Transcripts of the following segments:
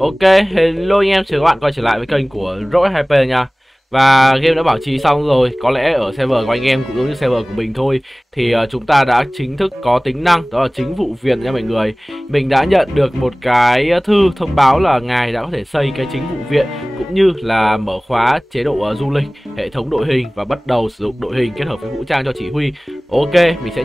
Ok, hello anh em, chào các bạn quay trở lại với kênh của Rỗi Hyper nha. Và game đã bảo trì xong rồi, có lẽ ở server của anh em cũng giống như server của mình thôi. Thì uh, chúng ta đã chính thức có tính năng, đó là chính vụ viện nha mọi người. Mình đã nhận được một cái thư thông báo là ngài đã có thể xây cái chính vụ viện Cũng như là mở khóa chế độ uh, du lịch, hệ thống đội hình và bắt đầu sử dụng đội hình kết hợp với vũ trang cho chỉ huy. Ok, mình sẽ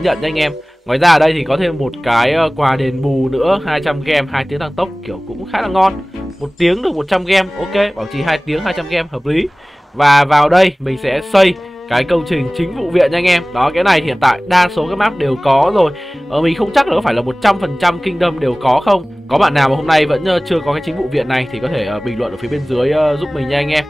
nhận nha anh em. Ngoài ra ở đây thì có thêm một cái ờ, quà đền bù nữa 200 game, 2 tiếng tăng tốc kiểu cũng khá là ngon. Một tiếng được 100 game ok bảo trì 2 tiếng 200 game hợp lý. Và vào đây mình sẽ xây cái công trình chính vụ viện nha anh em. Đó cái này hiện tại đa số các map đều có rồi. Ờ, mình không chắc là có phải là 100% kingdom đều có không. Có bạn nào mà hôm nay vẫn ờ, chưa có cái chính vụ viện này thì có thể uh, bình luận ở phía bên dưới uh, giúp mình nha anh em.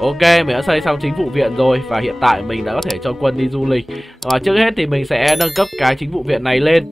Ok, mình đã xây xong chính vụ viện rồi và hiện tại mình đã có thể cho quân đi du lịch. Và trước hết thì mình sẽ nâng cấp cái chính vụ viện này lên.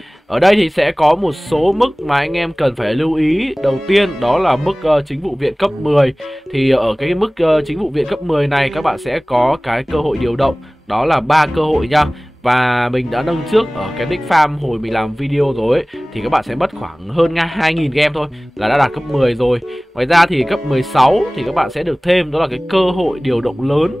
Ở đây thì sẽ có một số mức mà anh em cần phải lưu ý Đầu tiên đó là mức uh, chính vụ viện cấp 10 Thì ở cái mức uh, chính vụ viện cấp 10 này các bạn sẽ có cái cơ hội điều động Đó là ba cơ hội nha và mình đã nâng trước ở cái nick farm hồi mình làm video rồi ấy, Thì các bạn sẽ mất khoảng hơn 2.000 game thôi Là đã đạt cấp 10 rồi. Ngoài ra thì cấp 16 thì các bạn sẽ được thêm Đó là cái cơ hội điều động lớn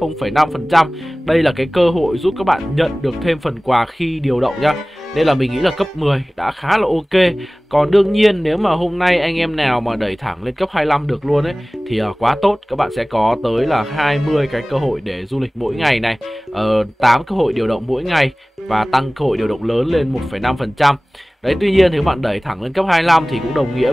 0,5% Đây là cái cơ hội giúp các bạn nhận được thêm phần quà khi điều động nhá nên là mình nghĩ là cấp 10 đã khá là ok. Còn đương nhiên nếu mà hôm nay anh em nào mà đẩy thẳng lên cấp 25 được luôn ấy Thì uh, quá tốt. Các bạn sẽ có tới là 20 cái cơ hội để du lịch mỗi ngày này. Ờ, uh, 8 cơ hội điều động mỗi ngày Và tăng cơ hội điều động lớn lên 1,5% Đấy tuy nhiên thì các bạn đẩy thẳng lên cấp 25 thì cũng đồng nghĩa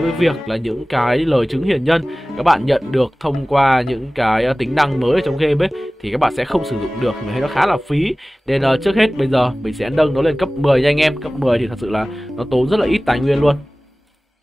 với việc là những cái lời chứng hiền nhân các bạn nhận được thông qua những cái ờ, tính năng mới ở trong game ấy thì các bạn sẽ không sử dụng được mình thấy nó khá là phí. Nên uh, trước hết bây giờ mình sẽ nâng nó lên cấp 10 nha anh em. Cấp 10 thì thật sự là nó tốn rất là ít tài nguyên luôn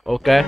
ok.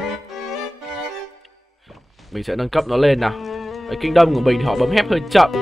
Mình sẽ nâng cấp nó lên nào. Cái kinh đâm của mình thì họ bấm hép hơi chậm.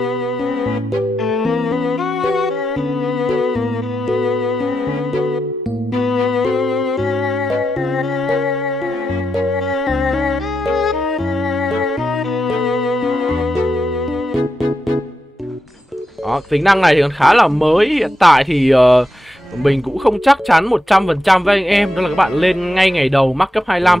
Đó, tính năng này thì còn khá là mới. Hiện tại thì uh, mình cũng không chắc chắn 100% với anh em. Đó là các bạn lên ngay ngày đầu mắc cấp 25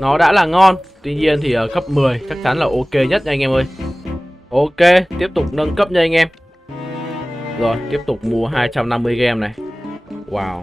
Nó đã là ngon. Tuy nhiên thì ở cấp 10 chắc chắn là ok nhất nha anh em ơi. Ok, tiếp tục nâng cấp nha anh em. Rồi, tiếp tục mua 250 game này. Wow.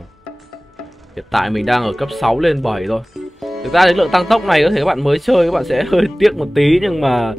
Hiện tại mình đang ở cấp 6 lên 7 rồi. Thực ra đến lượng tăng tốc này có thể các bạn mới chơi các bạn sẽ hơi tiếc một tí Nhưng mà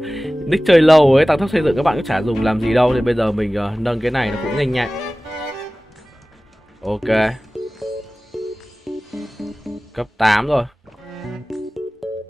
nick chơi lâu ấy tăng tốc xây dựng các bạn cũng chả dùng làm gì đâu. Thì bây giờ mình uh, nâng cái này nó cũng nhanh nhạy. Ok. Cấp 8 rồi.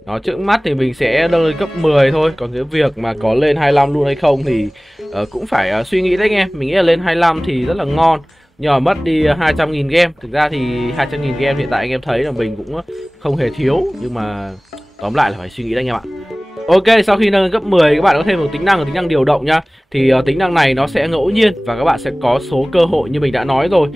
Nó trước mắt thì mình sẽ nâng lên cấp 10 thôi Còn cái việc mà có lên 25 luôn hay không thì uh, cũng phải uh, suy nghĩ đấy anh em Mình nghĩ là lên 25 thì rất là ngon. Nhưng mà mất đi ờ, 200.000 game. Thực ra thì 200.000 game hiện tại anh em thấy là mình cũng không hề thiếu Nhưng mà tóm lại là phải suy nghĩ đấy anh em ạ. Ok, sau khi nâng lên cấp 10 các bạn có thêm một tính năng là tính năng điều động nhá. Thì uh, tính năng này nó sẽ ngẫu nhiên và các bạn sẽ có số cơ hội như mình đã nói rồi.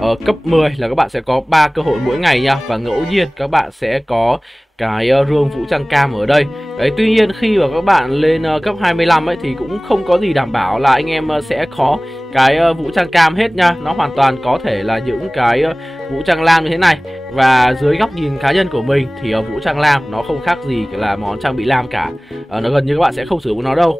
Ở uh, cấp 10 là các bạn sẽ có 3 cơ hội mỗi ngày nha. Và ngẫu nhiên các bạn sẽ có cái ờ, uh, rương vũ trang cam ở đây. Đấy, tuy nhiên khi mà các bạn lên uh, cấp 25 ấy thì cũng không có gì đảm bảo là anh em uh, sẽ có cái uh, vũ trang cam hết nha. Nó hoàn toàn có thể là những cái uh, vũ trang lam như thế này. Và dưới góc nhìn cá nhân của mình thì uh, vũ trang lam nó không khác gì là món trang bị lam cả. Uh, Nó gần như các bạn sẽ không sử dụng nó đâu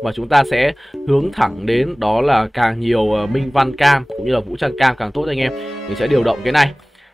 Mà chúng ta sẽ hướng thẳng đến đó là càng nhiều uh, minh văn cam cũng như là vũ trang cam càng tốt anh em. Mình sẽ điều động cái này.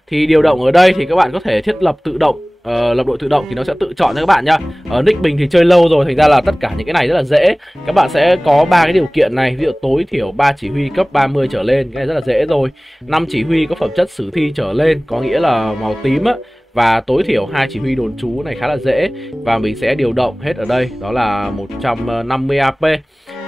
Thì điều động ở đây thì các bạn có thể thiết lập tự động uh, lập đội tự động thì nó sẽ tự chọn cho các bạn nhá. Ở nick mình thì chơi lâu rồi thành ra là tất cả những cái này rất là dễ. Các bạn sẽ có ba cái điều kiện này ví dụ tối thiểu ba chỉ huy cấp 30 trở lên cái này rất là dễ rồi. Năm chỉ huy có phẩm chất sử thi trở lên có nghĩa là màu tím á và tối thiểu hai chỉ huy đồn trú này khá là dễ. Và mình sẽ điều động hết ở đây đó là 150 AP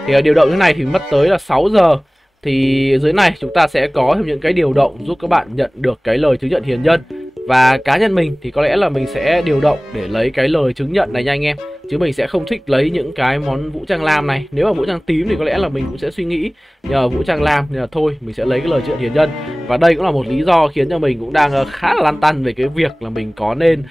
thì điều động thế này thì mất tới là 6 giờ. Thì dưới này chúng ta sẽ có thêm những cái điều động giúp các bạn nhận được cái lời chứng nhận hiền nhân và cá nhân mình thì có lẽ là mình sẽ điều động để lấy cái lời chứng nhận này nha anh em. Chứ mình sẽ không thích lấy những cái món vũ trang lam này. Nếu mà vũ trang tím thì có lẽ là mình cũng sẽ suy nghĩ Nhờ vũ trang lam thì là thôi mình sẽ lấy cái lời chuyện hiền nhân. Và đây cũng là một lý do khiến cho mình cũng đang ờ, khá là lăn tăn về cái việc là mình có nên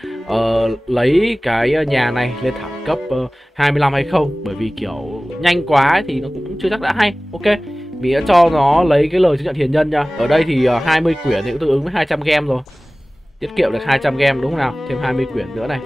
uh, lấy cái nhà này lên thẳng cấp ờ, uh, 25 hay không. Bởi vì kiểu nhanh quá thì nó cũng chưa chắc đã hay. Ok mình đã cho nó lấy cái lời chứng nhận hiền nhân nha. Ở đây thì uh, 20 quyển thì cũng tương ứng với 200 game rồi tiết kiệm được 200 game đúng không nào? Thêm 20 quyển nữa này.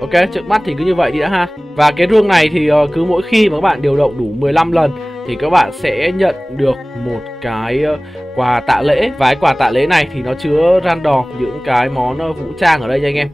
Ok, trước mắt thì cứ như vậy đi đã ha. Và cái rương này thì ờ, cứ mỗi khi mà các bạn điều động đủ 15 lần Thì các bạn sẽ nhận được một cái ờ, quà tạ lễ. Và cái quà tạ lễ này thì nó chứa random những cái món ờ, vũ trang ở đây nha anh em.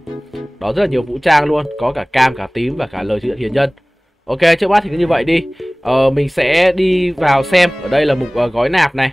Đó rất là nhiều vũ trang luôn. Có cả cam, cả tím và cả lời chữ hiền nhân. Ok, trước mắt thì cứ như vậy đi. Ờ, Mình sẽ đi vào xem. Ở đây là mục uh, ờ, gói nạp này.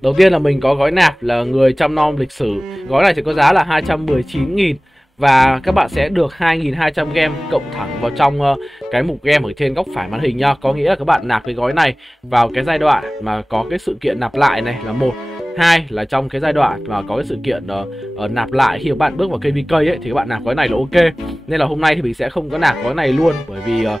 Đầu tiên là mình có gói nạp là người chăm nom lịch sử. Gói này sẽ có giá là 219.000 và các bạn sẽ được 2.200 game cộng thẳng vào trong uh, cái mục game ở trên góc phải màn hình nha. Có nghĩa là các bạn nạp cái gói này vào cái giai đoạn mà có cái sự kiện nạp lại này là một hai là trong cái giai đoạn mà có cái sự kiện uh, uh, nạp lại khi bạn bước vào KVK ấy thì các bạn nạp gói này là ok. Nên là hôm nay thì mình sẽ không có nạp gói này luôn bởi vì uh,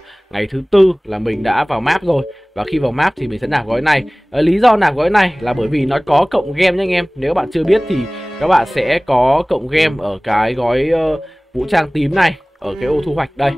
ngày thứ tư là mình đã vào map rồi. Và khi vào map thì mình sẽ nạp gói này. Uh, lý do nạp gói này là bởi vì nó có cộng game nha anh em. Nếu các bạn chưa biết thì các bạn sẽ có cộng game ở cái gói uh, vũ trang tím này ở cái ô thu hoạch đây.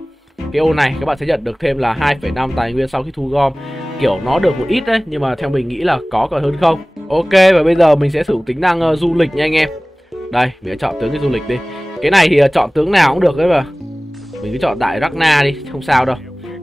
Cái ô này các bạn sẽ nhận được thêm là 2,5 tài nguyên sau khi thu gom. Kiểu nó được một ít đấy nhưng mà theo mình nghĩ là có còn hơn không ok và bây giờ mình sẽ sử dụng tính năng uh, du lịch nha anh em. Đây mình sẽ chọn tướng cái du lịch đi. Cái này thì uh, chọn tướng nào cũng được đấy mà. Mình cứ chọn đại Ragna đi không sao đâu.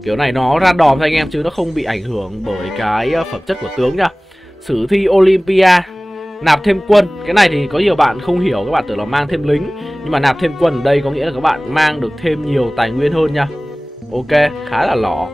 Kiểu này nó ra đòn thôi anh em chứ nó không bị ảnh hưởng bởi cái uh, phẩm chất của tướng nha. Sử thi Olympia nạp thêm quân. Cái này thì có nhiều bạn không hiểu các bạn tưởng là mang thêm lính. Nhưng mà nạp thêm quân ở đây có nghĩa là các bạn mang được thêm nhiều tài nguyên hơn nha. Ok khá là lỏ.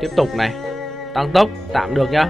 Tiếp tục này. Tăng tốc tạm được nhá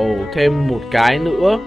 ồ thêm một cái nữa.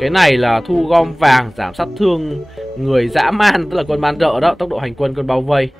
Cái này là thu gom vàng giảm sát thương người dã man tức là quân ban trợ đó tốc độ hành quân quân bao vây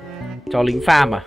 cho lính farm à.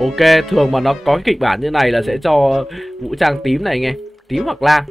Ok thường mà nó có cái kịch bản như này là sẽ cho vũ trang tím này nghe. Tím hoặc lam.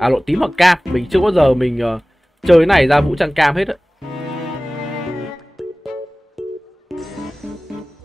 À lộ tím hoặc cam. Mình chưa bao giờ mình uh, chơi cái này ra vũ trang cam hết á.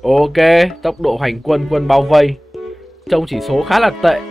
Ok tốc độ hành quân quân bao vây. Trông chỉ số khá là tệ.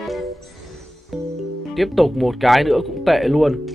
Tiếp tục một cái nữa cũng tệ luôn.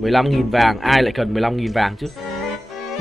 15.000 vàng Ai lại cần 15.000 vàng chứ?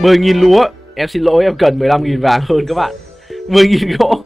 10.000 lúa Em xin lỗi em cần 15.000 vàng hơn các bạn. 10.000 gỗ.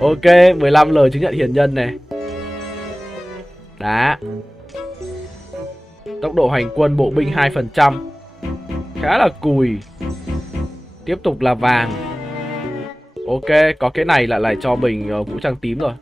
Ok 15 lời chứng nhận hiền nhân này. Đá Tốc độ hành quân bộ binh 2% Khá là cùi. Tiếp tục là vàng. Ok, có cái này lại lại cho mình uh, vũ trang tím rồi.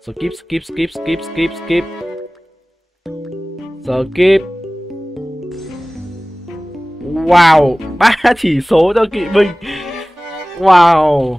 Skip, skip, skip, skip, skip, skip. Skip. Wow, ba chỉ số cho kỵ binh. Wow.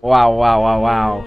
Wow, wow, wow, wow.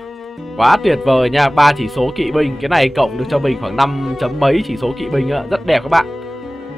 Quá tuyệt vời nha, ba chỉ số kỵ binh. Cái này cộng được cho mình khoảng 5 chấm mấy chỉ số kỵ binh á, rất đẹp các bạn.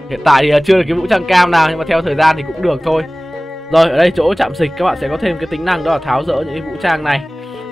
Hiện tại thì chưa được cái vũ trang cam nào nhưng mà theo thời gian thì cũng được thôi. Rồi ở đây chỗ chạm dịch các bạn sẽ có thêm cái tính năng đó là tháo rỡ những cái vũ trang này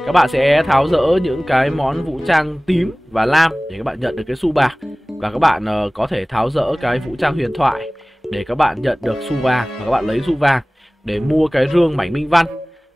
các bạn sẽ tháo rỡ những cái món vũ trang tím và lam để các bạn nhận được cái xu bạc. Và các bạn uh, có thể tháo rỡ cái vũ trang huyền thoại để các bạn nhận được xu vàng Và các bạn lấy xu vàng để mua cái rương mảnh minh văn.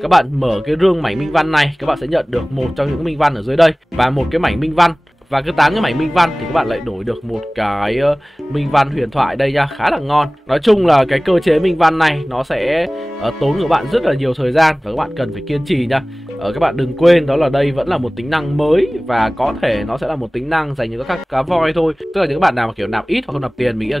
Các bạn mở cái rương mảnh minh văn này các bạn sẽ nhận được một trong những minh văn ở dưới đây. Và một cái mảnh minh văn và cứ tán cái mảnh minh văn thì các bạn lại đổi được một cái ờ, minh văn huyền thoại đây nha Khá là ngon. Nói chung là cái cơ chế minh văn này nó sẽ uh, tốn của bạn rất là nhiều thời gian Và các bạn cần phải kiên trì nha. Uh, Các bạn đừng quên đó là đây vẫn là một tính năng mới Và có thể nó sẽ là một tính năng dành cho các cá voi thôi. Tức là những bạn nào mà kiểu nạp ít hoặc không nạp tiền Mình nghĩ là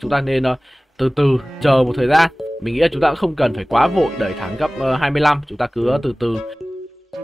chúng ta nên uh, từ từ chờ một thời gian. Mình nghĩ là chúng ta cũng không cần phải quá vội đẩy thẳng cấp uh, 25 Chúng ta cứ từ từ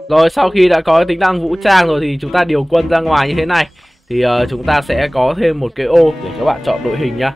rồi sau khi đã có tính năng vũ trang rồi thì chúng ta điều quân ra ngoài như thế này. Thì uh, chúng ta sẽ có thêm một cái ô để các bạn chọn đội hình nhá.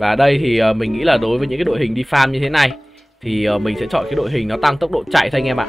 Và đây thì uh, mình nghĩ là đối với những cái đội hình đi farm như thế này Thì uh, mình sẽ chọn cái đội hình nó tăng tốc độ chạy thôi anh em ạ.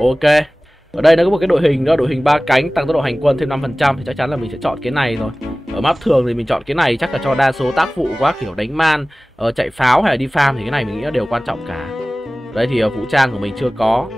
Ok. Ở đây nó có một cái đội hình đó đội hình ba cánh tăng tốc độ hành quân thêm 5% Thì chắc chắn là mình sẽ chọn cái này rồi. Ở map thường thì mình chọn cái này chắc là cho đa số tác vụ quá kiểu đánh man uh, Chạy pháo hay là đi farm thì cái này mình nghĩ là đều quan trọng cả. Đây thì uh, vũ trang của mình chưa có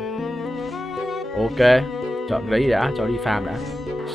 Ok Chọn cái đấy đã, cho đi farm đã.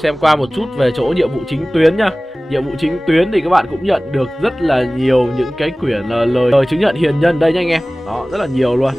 Xem qua một chút về chỗ nhiệm vụ chính tuyến nhá. Nhiệm vụ chính tuyến thì các bạn cũng nhận được rất là nhiều những cái quyển ờ, lời, lời chứng nhận hiền nhân đây nha anh em. Đó, rất là nhiều luôn.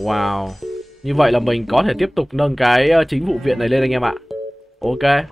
Wow. Như vậy là mình có thể tiếp tục nâng cái ờ, chính vụ viện này lên anh em ạ. Ok.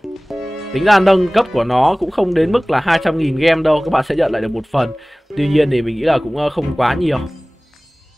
Tính ra nâng cấp của nó cũng không đến mức là 200.000 game đâu Các bạn sẽ nhận lại được một phần. Tuy nhiên thì mình nghĩ là cũng ờ, không quá nhiều.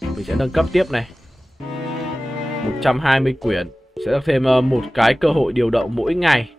Mình sẽ nâng cấp tiếp này. 120 quyển. Sẽ được thêm ờ, một cái cơ hội điều động mỗi ngày.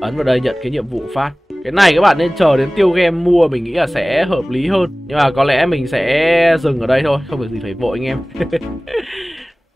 Ấn vào đây nhận cái nhiệm vụ phát. Cái này các bạn nên chờ đến tiêu game mua mình nghĩ là sẽ hợp lý hơn. Nhưng mà có lẽ mình sẽ dừng ở đây thôi không việc gì phải vội anh em.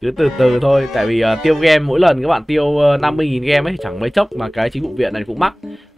Cứ từ từ thôi tại vì uh, tiêu game mỗi lần các bạn tiêu ờ, uh, 50.000 game ấy chẳng mấy chốc mà cái chính vụ viện này cũng mắc.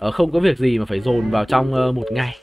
Uh, không có việc gì mà phải dồn vào trong uh, một ngày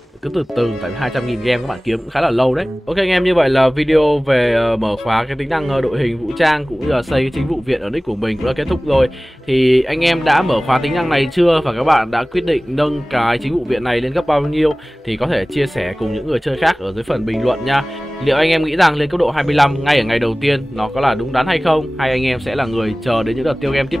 cứ từ từ tại 200 nghìn game các bạn kiếm cũng khá là lâu đấy. Ok anh em như vậy là video về uh, mở khóa cái tính năng ờ, đội hình vũ trang cũng như là xây cái chính vụ viện ở nick của mình cũng đã kết thúc rồi. Thì anh em đã mở khóa tính năng này chưa? Và các bạn đã quyết định nâng cái chính vụ viện này lên gấp bao nhiêu? Thì có thể chia sẻ cùng những người chơi khác ở dưới phần bình luận nha. Liệu anh em nghĩ rằng lên cấp độ 25 ngay ở ngày đầu tiên nó có là đúng đắn hay không? Hay anh em sẽ là người chờ đến những đợt tiêu game tiếp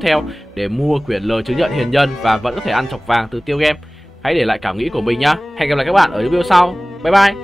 theo để mua quyển lời chứng nhận hiền nhân và vẫn có thể ăn chọc vàng từ tiêu game? Hãy để lại cảm nghĩ của mình nhá. Hẹn gặp lại các bạn ở những video sau. Bye bye.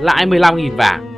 Lại 15.000 vàng.